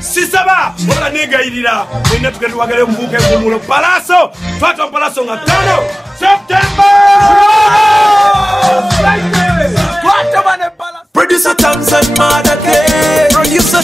sisaba Producer Tams and Mother K. Producer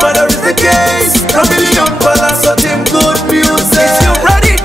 Mother is the case. A million dollars, so team good music. If you ready.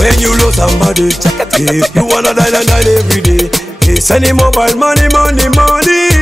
When you lose somebody, if you wanna die, and die every day. Send him mobile money, money, money.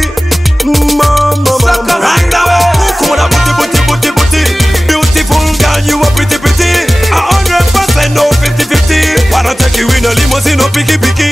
we no limousine, no picky picky.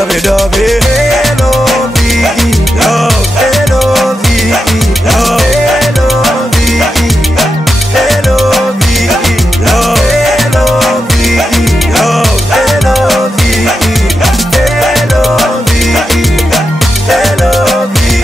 dovey dovey. Love. Love. Love. Love.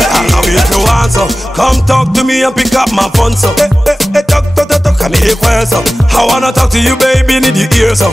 I you want so. Come talk to me and pick up my phone so. Hey, hey, hey, talk, talk, talk, talk. I need a question so. I wanna talk to you, baby, need your ears so.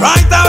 Right now.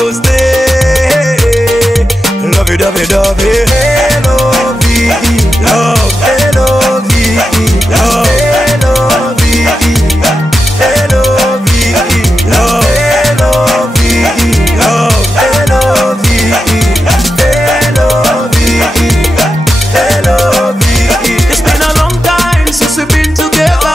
to stay. Lovey, dovey, dovey. Hey.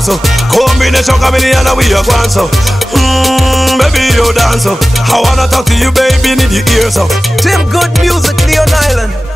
dance so. Combination Chameleone and we are gone so. Mmm, baby you dance so. I wanna talk to you, baby, need your ear so. Team Good Music, Leone Island.